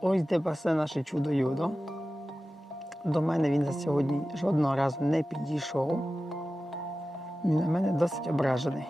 Ось де пасе наше чудо Юдо. До мене він за сьогодні жодного разу не підійшов. Він на мене досить ображений.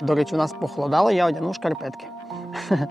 До речі, у нас похолодало, я одягнув шкарпетки.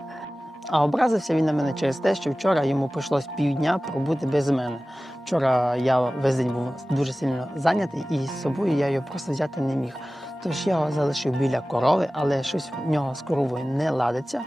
А образився він на мене через те, що вчора йому прийшлось півдня пробути без мене. Вчора я весь день був дуже сильно зайнятий і з собою я його просто взяти не міг. Тож я його залишив біля корови, але щось в нього з коровою не ладиться.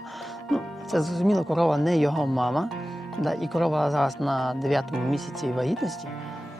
Ну, це зрозуміло, корова не його мама. Да, і корова зараз на 9 місяці вагітності.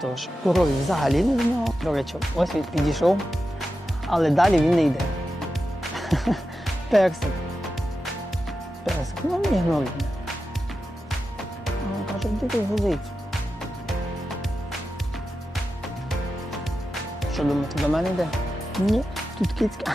Тож корові взагалі не до нього. До речі, ось він підійшов, але далі він не йде. Персик. Персик, ну не ігноруй мене. Ну, Каже, де ти гузить? Що думаєте, до мене йде? Ні, тут кицька.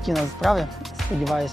Такі у нас справи. Сподіваюсь,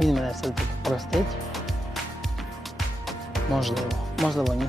він мене все-таки простить. Можливо, можливо, ні.